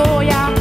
Soja.